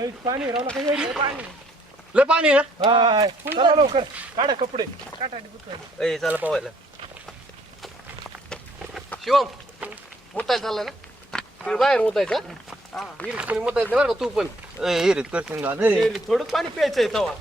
होय पाणी रावला. लय पाणी. आहे ना हाय, चला लवकर. काढा कपडे. ए चला पवायला शिवम मुतायला चाललाय ना? तिकडे बाहेर मुतायचा? विहिरीत कोणी मुतायचं नाही बरं का? तू पण. ए हिरीत करशील का? ए, थोडं पाणी प्यायचंय तवा.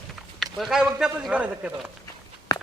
बरं काय बघ त्यातच करायचं काय तेव्हा?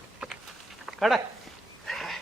काढा.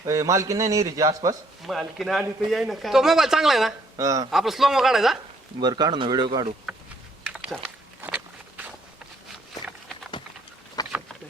ए नाही हिरीची आसपास? मालकीनं आली तर याय ना तो काय मोबाईल चांगला आहे ना? हा. आपला स्लो मो काढायचा? बर काढू ना व्हिडिओ काढू.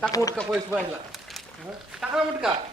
टाक मुटका पैसे पाहिला टाक ना आहे.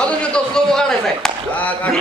अजून येतो स्लो मो काढायचा आहे. हा काढू.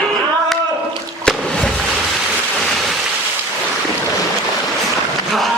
आ!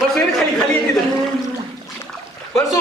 बसू खाली खाली ये तिथं बसू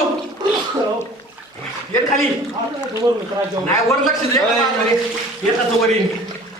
ये खाली. नाही वर लक्ष दे. येतात वर येईन.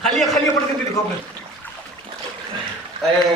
खाली ये, खाली ये, पटकन तिथे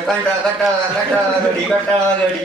कंटाळा कंटाळा कंटाळा गडी कंटाळा गडी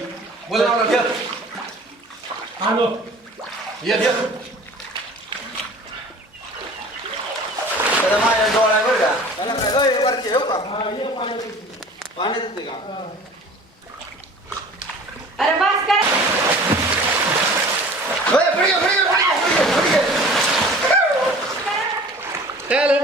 बोला ये. आलो ये ये. माझ्या डोळा बरं का? त्याला काय येऊ का? हा, ये पाण्यात. पाण्यात येते का? अरे बस कर ए, पुढे घे, पुढे घे, पुढे घे, पुढे घे, पुढे घे. काय आलं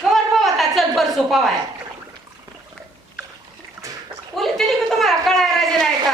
कवर पवता चल परसू पवाय का तुम्हाला कळाय राजे नाही का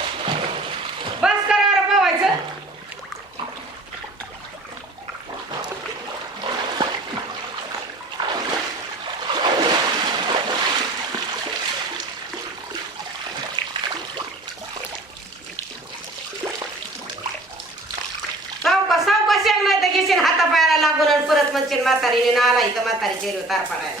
म्हणशील म्हातारीने ना आला इथं म्हातारी चेरी तार पडायला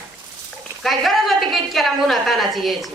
काय गरज होती की इतक्याला मुना तानाची यायची?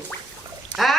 हा?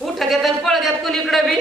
उठ देत आणि पळ देत कुणीकडं बी.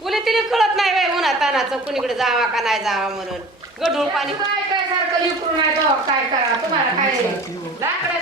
कुणी तरी कळत नाही बाई उन्हा तानाचं कुणीकडे जावा का नाही जावा म्हणून. गढूळ पाणी. काय काय सारखं लिकरून नाही तो काय करा? तुम्हाला काय लाकडे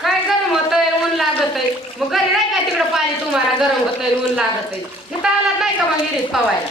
काय? गरम होतंय ऊन लागतंय? मग घरी नाही का तिकडं पाणी तुम्हाला गरम होतंय ऊन लागतंय? तिथं आलात नाही का मग विहिरीत पवायला?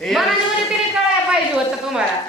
मनाने कळायला पाहिजे होतं तुम्हाला.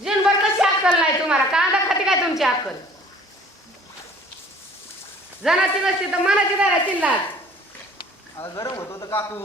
जिनभर कशी अक्कल नाही तुम्हाला कांदा खाते काय तुमची अक्कल? जनाची नसती तर मनाची धरायची लाज गरम होत होतं काकू.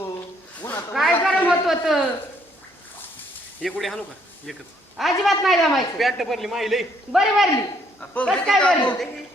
उन्हात काय गरम होत होत? एक उडी हाणू का? एकच अजिबात नाही जमायचं. पॅन्ट भरली माई लई. बरी भरली. कसं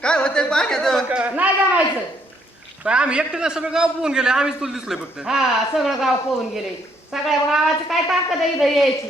काय होतंय पाण्याचं? नाही जमायचं. पण आम्ही एकटे सगळं गाव पोहून गेले आम्हीच तुला दिसलोय फक्त. हा सगळं गाव पोहून गेले. सगळ्या गावाची काय ताकद आहे इथं यायची?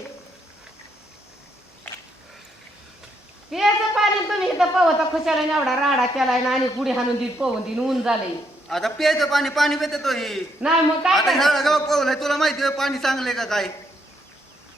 पियाचं पाणी तुम्ही इथं पवता खुशाला एवढा राडा केलाय ना आणि पुढे हाणून दिन पोहून दिन ऊन झालंय. आता प्यायचं पाणी पाणी पितो ही. नाही मग काय आता करायचं? गाव पावलंय तुला माहिती आहे पाणी चांगलंय का काय?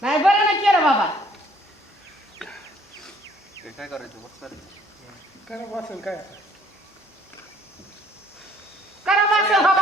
नाही बरं ना केलं बाबा. काय करायचं? बघ सर वासेल काय? करा हो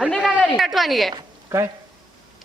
आणि घरी? आठवणी घे काय?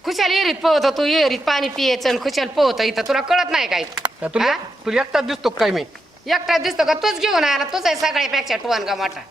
खुशाल एरीत पोहतो तू एरीत पाणी पियचं आणि खुशाल पोहतो इथं. तुला कळत नाही काय? का तुला हा? तुला एकटाच दिसतो का काय मी? एकटा दिसतो का? तूच घेऊन आला तूच आहे सगळ्यापेक्षा टोन का मोठा.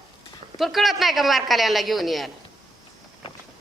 तुला कळत नाही का मारकाल्याला घेऊन यायला?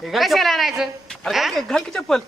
हे घाल कशाला चप्पल. आणायचं? अरे घाल हा? की- घाल की चप्पल.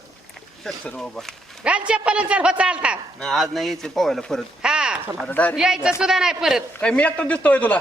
सर बाबा. घाल चप्पल चल हो चालता. नाही आज नाही यायचं पोहायला परत. हा. आता डायरेक्ट यायचं सुद्धा नाही परत. काय मी एकटाच दिसतोय तुला?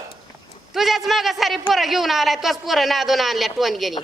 तुझ्याच माग सारी पोरं घेऊन आलाय तोच पोरं नादून आणल्या टोन गेली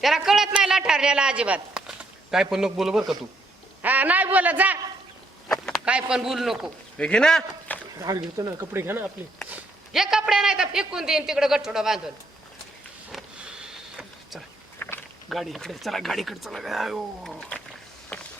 त्याला कळत नाही लाठारण्याला अजिबात. काय पण नको बोलू बरं का तू? हा नाही बोल जा. काय पण बोलू नको. हे घे ना. झाड घेतो ना कपडे घ्या ना आपले. हे कपडे नाही तर फेकून देईन तिकडे गठोडं बांधून. चला गाडी इकडे चला गाडीकडे चला काय, ओ.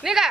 निघा.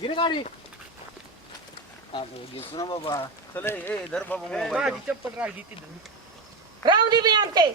घे ना गाडी. घेतो ना बाबा. माझी चप्पल राहिली तिथं. राहू दे मी आणते.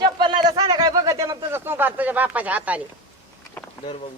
चप्पल नाही तर संध्याकाळी बघते मग तुझं सोमवार तुझ्या बापाच्या हाताने.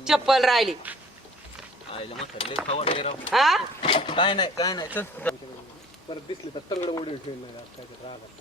चप्पल राहिली. हा? काय नाही काय नाही चल. परत दिसले तर तंगड ओढून ठेवलं नाही काय ते रागात.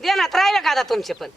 देण्यात राहिलं का आता तुमचे पण?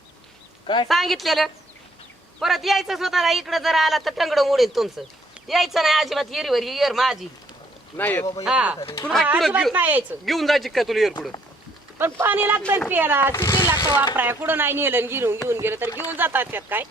काय? सांगितलेलं. परत यायचं स्वतःला इकडं जर आला तर टंगड मोडीन तुमचं. यायचं नाही अजिबात हिरीवर ही येर माझी. नाही येत. हा. तुला हा, काय कुठं अजिबात घेऊ- नाही यायचं. घेऊन जायची काय तुला येर कुठं? पण पाणी लागतं ना प्यायला सिटी लागतं वापराय. कुठं नाही नेलं आणि गिरून घेऊन गेलं तर घेऊन जातात त्यात काय?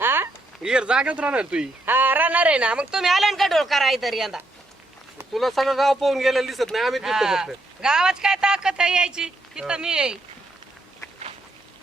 हा? येर जाग्यात राहणार तुही हा राहणार आहे ना. मग तुम्ही आले ना गडोळ कराय तर यंदा? तुला सगळं गाव पाहून गेलेलं दिसत नाही. आम्ही दिसतो हा. फक्त. गावात काय ताकद आहे यायची? तिथं मी येई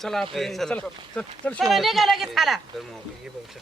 चला आपले चला. चला चल चल चला निघा लगेच आला. हे बघ, चल.